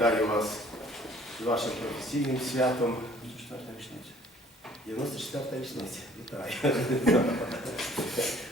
вітаю вас з вашим професійним святом. 94-та річниця. Вітаю.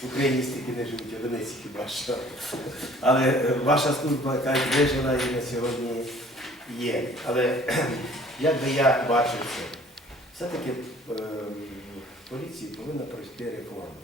В Україні стільки не живуть, одиниці хіба що. Але ваша служба яка вижила і на сьогодні є. Але як би я бачив це, все-таки е, поліції повинна пройти реформа.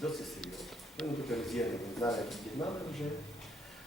Досить серйозно. Ми тут роз'єднали, під'єднали вже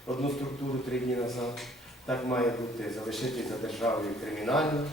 одну структуру три дні назад. Так має бути залишити за державою кримінальну,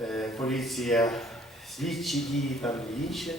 е, поліція, слідчі дії там і інше,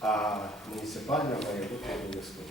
а муніципальна має бути обов'язково.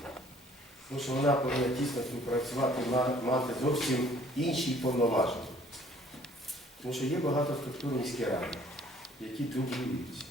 Тому що вона повинна тісно співпрацювати, ма- мати зовсім інші повноваження. Тому що є багато структур міських рад, які дублюються.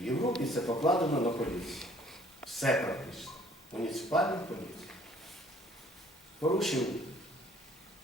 В Європі це покладено на поліцію. Все практично. Муніципальна поліція. Порушив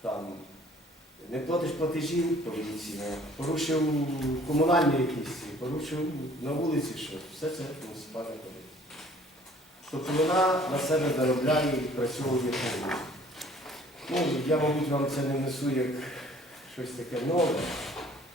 там, не платиш платежі поліція, порушив комунальні якісь, порушив на вулиці щось. Все це муніципальна поліція. Тобто вона на себе заробляє і повністю. Ну, я, мабуть, вам це не внесу як щось таке нове.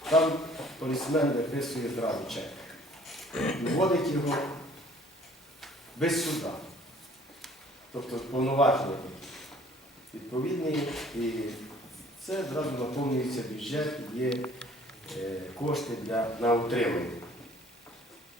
Там полісмен виписує зразу чек. Вводить його без суда. Тобто повноваження відповідний, і це зразу наповнюється бюджет, є е, кошти для, на утримання.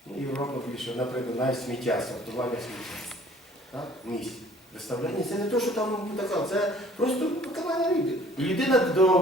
Ну, Європа більше, наприклад, навіть сміття, сортування сміття. Так? В місті. Це не те, що там така, це просто виконання люди. Людина до,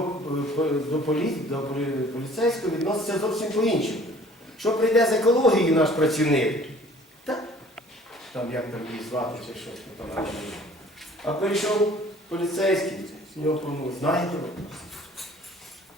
е, до, полі, до поліцейського відноситься зовсім по-іншому. Що прийде з екології наш працівник, так? Там як там її звати чи щось, ну, там. А прийшов поліцейський, з нього промов, знаєте,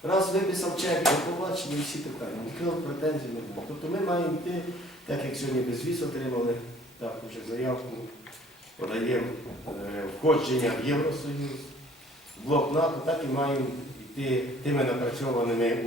раз виписав чек, ми побачили всі питання, ніхто претензій не було. Тобто ми маємо йти, так як сьогодні безвіз отримали, так вже заявку подаємо е, входження в Євросоюз, в блок НАТО, так і маємо йти тими напрацьованими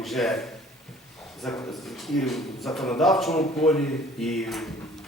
зак- і в законодавчому полі, і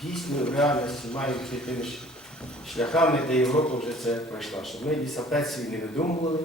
дійсно в реальності маємо йти тими шляхами, де Європа вже це пройшла. Щоб ми лісапеції не видумували,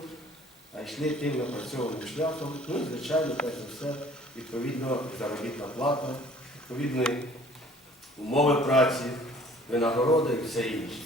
а йшли тим напрацьованим шляхом. Ну звичайно, перш за все, відповідно, заробітна плата, відповідні умови праці, винагорода і все інше.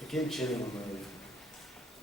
Таким чином ми.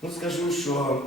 Ну, скажу, що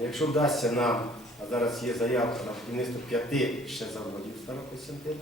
якщо вдасться нам, а зараз є заявка на будівництво п'яти ще заводів Старокостянтина,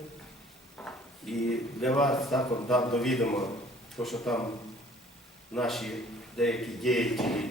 і для вас також дам до відома, що там наші деякі діятелі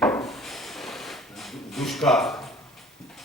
в дужках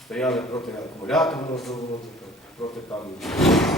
стояли проти акумуляторного заводу, проти там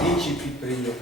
інших підприємств,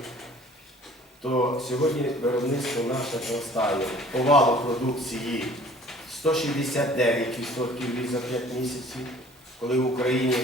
то сьогодні виробництво наше зростає. Повалу продукції 169% за 5 місяців, коли в Україні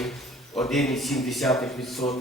1,7%,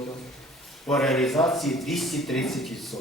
по реалізації 230%.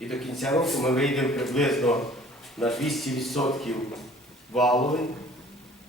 І до кінця року ми вийдемо приблизно на 200% валовий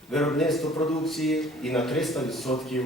виробництво продукції і на 300%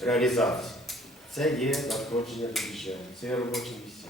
реалізації. Це є надходження до бюджету, це є робочі місця.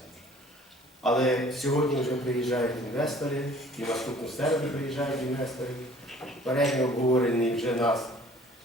Але сьогодні вже приїжджають інвестори, і наступну середу приїжджають інвестори. Передньо обговорені вже нас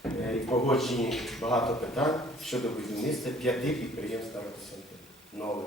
е, і погоджені багато питань щодо будівництва п'яти підприємств Старокостянтина нових.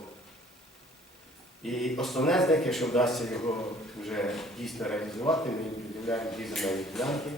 І основне з них, якщо вдасться його вже дійсно реалізувати, ми приділяємо дві земельні ділянки,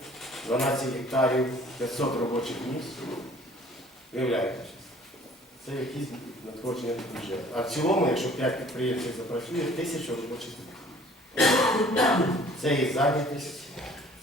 12 гектарів, 500 робочих місць. Виявляєте, це якісь надходження до бюджету. А в цілому, якщо 5 підприємців запрацює, тисячу робочих місць. Це і зайнятість.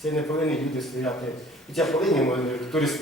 Це не повинні люди стояти. Хоча повинні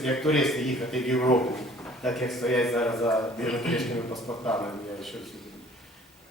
як туристи, їхати в Європу, так як стоять зараз за біометричними паспортами. Я сюди.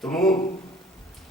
Тому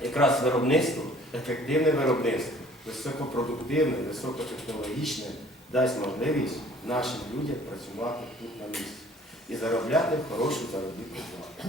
якраз виробництво, ефективне виробництво, високопродуктивне, високотехнологічне дасть можливість нашим людям працювати тут на місці і заробляти хорошу заробітну плату.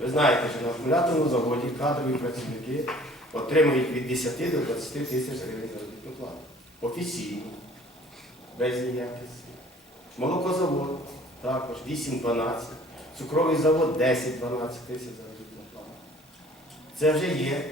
Ви знаєте, що на акумуляторному заводі кадрові працівники отримують від 10 до 20 тисяч гривень заробітну плату. Офіційно, без ніякості. Молокозавод також 8-12. Цукровий завод 10-12 тисяч заробітна плата. Це вже є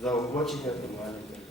заохочення нормальної держави.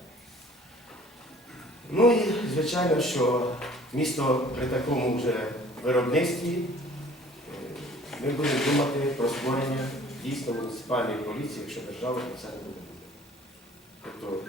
Ну і звичайно, що місто при такому вже виробництві е, ми будемо думати про створення дійсно муніципальної поліції, якщо держава про це не буде. Тобто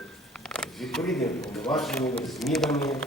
з відповідними повноваженнями, змінами е,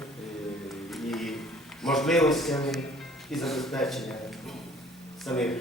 і можливостями і забезпечення самих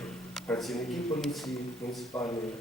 працівників поліції муніципальної,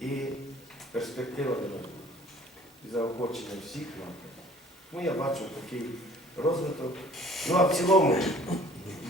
і перспектива для майбутнього, і заохочення всіх напрямків. Ну, я бачу такий розвиток. Ну, а в цілому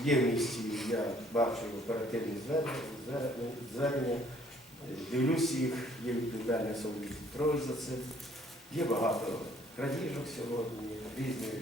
є в місті, я бачу оперативні звернення, дивлюсь їх, є відповідальність Соломій Петрович за це. Є багато крадіжок сьогодні, різних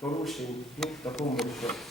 порушень. Ну, в такому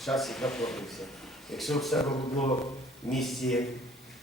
часі знаходимося. Якщо в себе було в місті,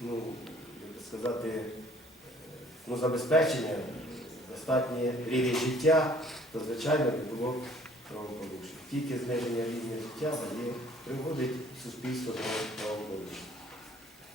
ну, як би сказати, ну, забезпечення, достатній рівень життя, то, звичайно, не було правопорушень. Тільки зниження рівня життя дає, приводить суспільство до правопорушень.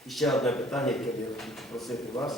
І ще одне питання, яке я хочу попросити вас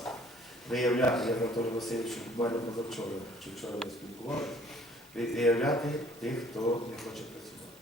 виявляти, я Анатолій Васильович буквально позавчора чи вчора ми спілкувалися, виявляти тих, хто не хоче працювати.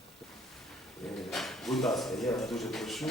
Будь ласка, я дуже прошу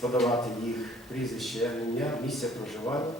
подавати їх прізвище, ім'я, місце проживання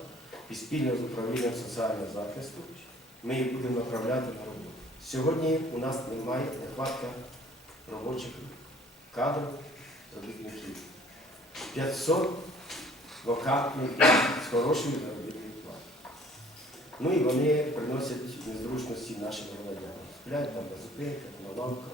і спільно з управлінням соціального захисту ми їх будемо направляти на роботу. Сьогодні у нас немає нехватка робочих кадрів, робітників. 500 вакантних з хорошою заробітною платою. Ну і вони приносять незручності нашим громадянам. Сплять там на зупинках, на лавках,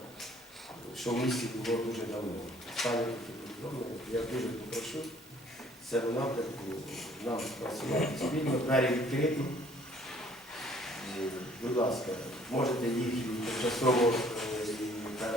що в місті було дуже давно. Стане таке повідомлення. Я дуже попрошу це в напрямку нам працювати спільно, двері відкриті. Е, Будь ласка, можете їх тимчасово е,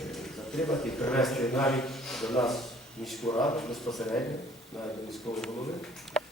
е, затримати, привезти навіть до нас міську раду безпосередньо, навіть до міського голови,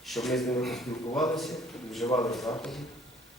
щоб ми з ними поспілкувалися, вживали заходи.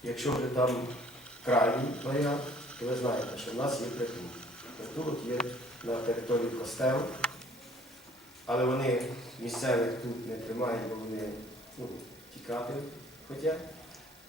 Якщо вже там крайній варіант, то ви знаєте, що в нас є притулок. Притулок є на території костелу, але вони місцевих тут не тримають, бо вони ну, тікати хочуть,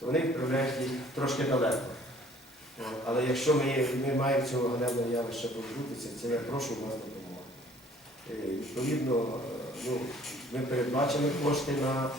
то вони відправляють їх трошки далеко. Але якщо ми, ми маємо цього ганебного явища позбутися, це я прошу вас допомоги. Е, Відповідно, е, ну, ми передбачили кошти на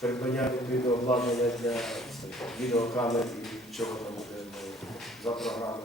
придбання відповідного обладнання для відеокамер і чого там буде е, за програмами.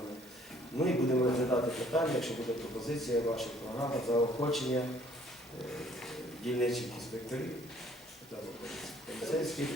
Ну і будемо розглядати питання, якщо буде пропозиція ваша програма, заохочення дільничих інспекторів поліцейських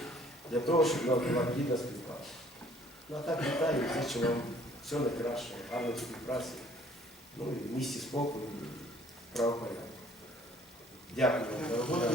для того, щоб нас була плідна співпраця. Ну а так вітаю, зичу вам всього найкращого, гарної співпраці, ну і в місті спокою, правопорядку. Дякую вам за роботу.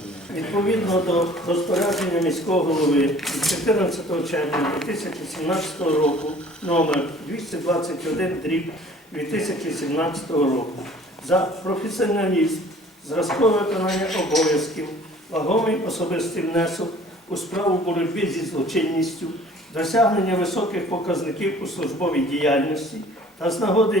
Відповідно до розпорядження міського голови від 14 червня 2017 року номер 221 дріб 2017 року за професіоналізм, зразкове виконання обов'язків, вагомий особистий внесок у справу боротьби зі злочинністю, досягнення високих показників у службовій діяльності та з нагоди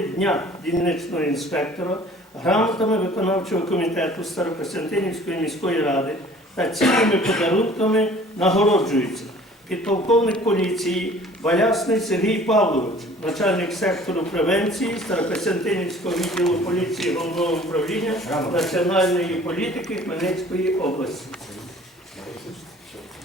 Дня дільничного інспектора грамотами виконавчого комітету Старокостянтинівської міської ради та цінними подарунками нагороджується підполковник поліції Балясний Сергій Павлович, начальник сектору превенції Старокостянтинівського відділу поліції головного управління національної політики Хмельницької області.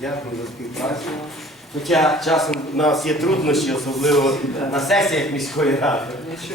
Дякую за співпрацю. Хоча часом у нас є труднощі, особливо на сесіях міської ради,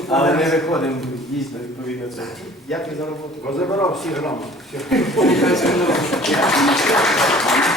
але ми виходимо дійсно відповідно це. Дякую за роботу. Позабирав всі грамоти.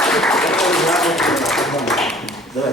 Давай.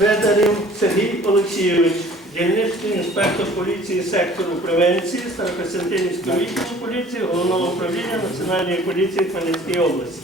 Бедарів Сергій Олексійович, дільничний інспектор поліції сектору превенції Старокостянтинівського відділу поліції Головного управління Національної поліції Хмельницької області.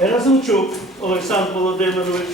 Еразумчук Олександр Володимирович,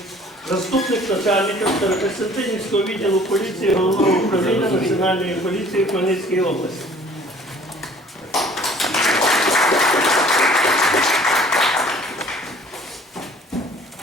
заступник начальника Старокостянтинівського відділу поліції Головного управління Національної поліції Хмельницької області.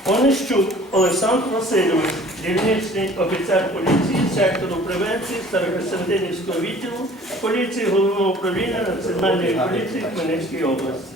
Онищук Олександр Васильович, дільничний офіцер поліції сектору превенції Старокостянтинівського відділу поліції Головного управління Національної поліції Хмельницької області.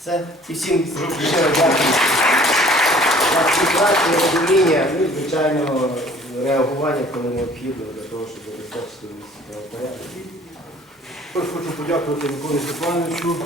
Все. І всім щиро дякую співпрацю, розуміння, ну і, звичайно, реагування, коли необхідно, для того, щоб забезпечити порядок. Також хочу подякувати Миколі Степановичу,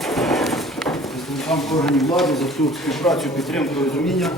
представникам органів влади за ту співпрацю, підтримку, розуміння,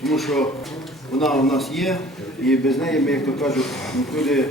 тому що вона у нас є, і без неї ми, як то кажуть, нікуди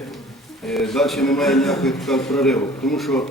е, далі немає як прориву. Тому що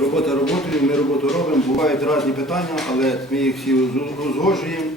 робота роботою, ми роботу робимо, бувають різні питання, але ми їх всі узгоджуємо.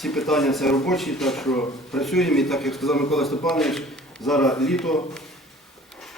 Всі питання це робочі, так що працюємо. І так як сказав Микола Степанович, зараз літо,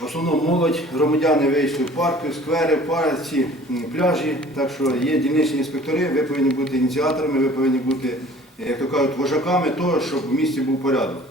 в основному молодь, громадяни вийшли в парки, сквери, парці, пляжі. Так що є дільничні інспектори, ви повинні бути ініціаторами, ви повинні бути, як то кажуть, вожаками того, щоб в місті був порядок.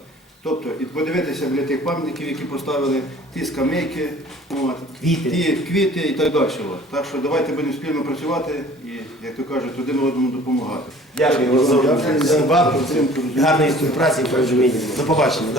Тобто і подивитися біля тих пам'ятників, які поставили, ті скамейки, от, Квіти. ті квіти і так далі. Так що давайте будемо спільно працювати і, як то кажуть, один одному допомагати. Дякую вам за підтримку. Гарної співпраці і порозуміння. До побачення.